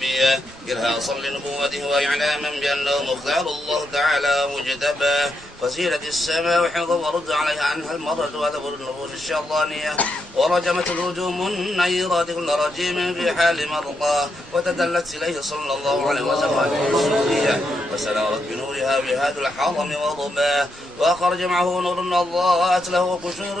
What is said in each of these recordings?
be الله إرهاصا لنبوته وإعلاما بأنه مختار الله تعالى مجتبى. فسيلة السماء وحفظ ورد عليها عنها المرة وذبر النفوس الشيطانية. ورجمت الهجوم النيرات كل رجيم في حال مرقى وتدلت إليه صلى الله عليه وسلم السورية وسنارت بنورها بهاد الحرم وضباه وأخرج معه نور أضاءت له قشور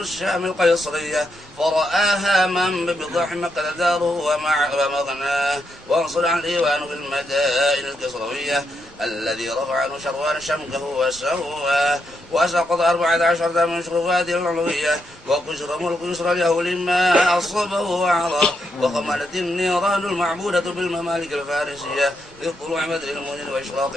الشام القيصرية. فرآها من ببضع مكة داره ومع ومغناه. وانصر عن الإيوان في المدائن الكسروية الذي رفع عنه شروان شمكه وسواه وسقط أربعة عشر من شرفات العلوية وكسر ملك يسر له لما أصابه وعظى وخملت النيران المعبودة بالممالك الفارسية لطلوع بدر المنير وإشراق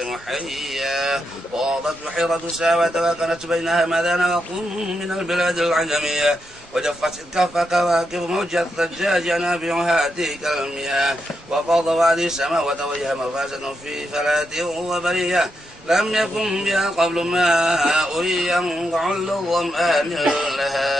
محيا ووضت بحيرة ساوة وكانت بينها مدان وقم من البلاد العجمية وجفت كف كواكب موج الثجاج ينابيعها تلك المياه وفاض وادي السماء وتوجه مفازة في فلات وبرية. لم يكن بها قبل ماء ينقع للظمآن لها.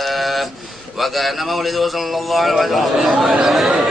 وكان مولده صلى الله عليه وسلم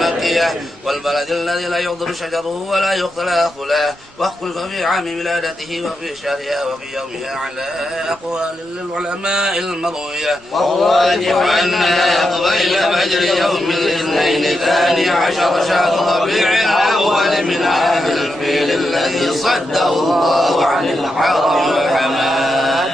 مكية والبلد الذي لا يغدر شجره ولا يقتل خلاه واختلف في عام ولادته وفي شهرها وفي يومها على أقوال للعلماء المروية. والراجع أنها قبيل فجر يوم الاثنين ثاني عشر شهر ربيع الأول من عام الفيل الذي صده الله عن الحرم والحمام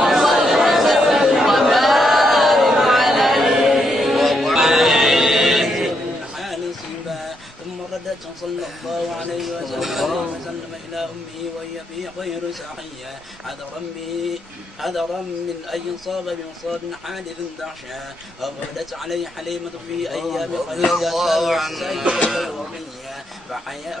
غير ساحيه حذرا به حذرا من ان يصاب بمصاب حادث دهشا وردت عليه حليمة في الله عنها. الوفيه فحيا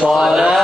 صلاة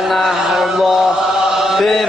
نهوا به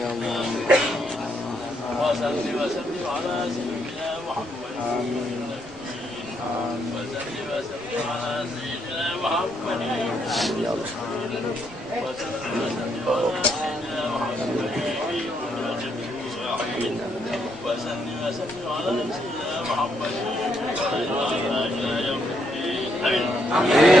وسلم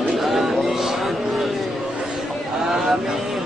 الله آمين.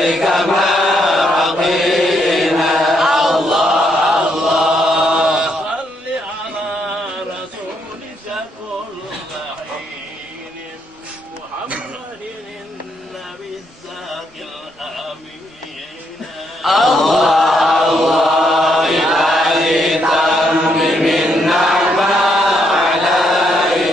Hare Kama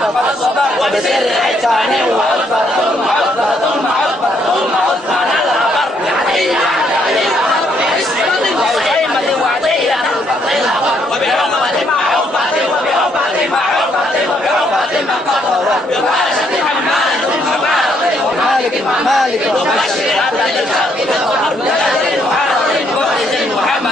قد أصبح وبسر عتان وأكبر ثم أكبر ثم أكبر ثم أكبر على العبر بعدي على العبر بعصمة وصيمة وعطية نهبط الهبر وبعمة مع عقبة وبعقبة مع عقبة وبعقبة مع قطر بمعاشة مالك ثم مالك. ومالك ومالك ومشي عبد الخلق بالظهر لا يدري محارب محرز محارب